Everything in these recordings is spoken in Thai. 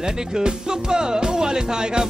และนี่คือซุปเปอร์วาเลนไทน์ครับ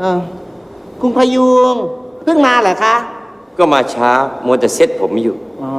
เออคุณพยุงเพิ่งมาเหรอคะ ก็มาช้ามัวแต่เซ็ตผมอยู่ อ๋อ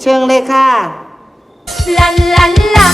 เชิญเลยค่ะ ลาลาลา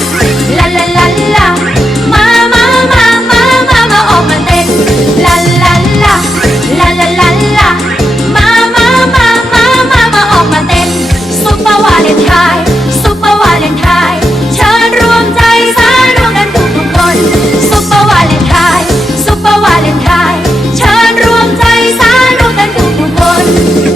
ลาลาลาลามามามามามามาออกมาเต้นลาลา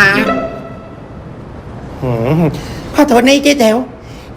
ฮะหืมขอโทษนี่เจ๊แถว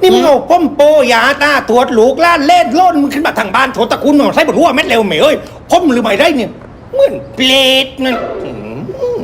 นี่มึงเอาป้อมโปยาตาตรวจลูกล้านเล่นโล่นมึงขึ้นมาทางบ้านโถตะคุณหน่อยใส่บทหัวเม็ดเร็วเหมยเอ้ยพ่มหรือไม่ได้เนี่ยเหมือนเปรตนั่นหืม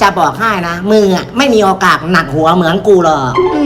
จะบอกให้นะมึงอะไม่มีโอกาสหนักหัวเหมือนกูหรอกอื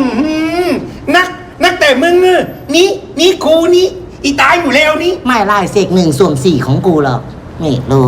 มนักนักแต่มึงอะนี่นี่ครูนี่อีตายอยู่แล้วนี่ ไม่ไล่เสกหนึ่งส่วนสี่ของกูหรอกนี่รู้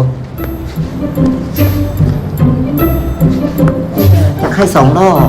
ให้สองรอบ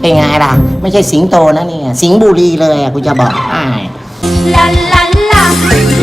เป็นไงล่ะ ไม่ใช่สิงโตนะเนี่ย สิงห์บุรีเลยอะกูจะบอกอ้าลาลาลา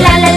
ลาลาลา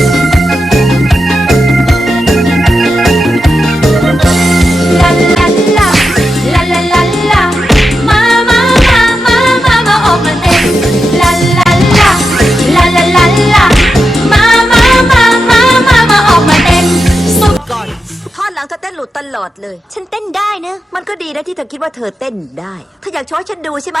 ลุดตลอดเลย ฉันเต้นได้นะ มันก็ดีนะที่เธอคิดว่าเธอเต้นได้เธออยากโชว์ให้ฉันดูใช่ไหม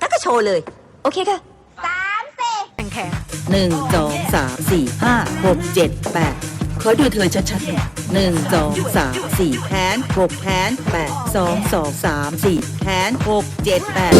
งั้นก็โชว์เลย โอเคค่ะสามสี่แข่งแข่งหนึ่งสองสามสี่ห้าหกเจ็ดแปดขอดูเธอชัดๆหน่อยหนึ่งสองสามสี่แขนหกแขนแปดสองสองสามสี่แขนหกเจ็ดแปด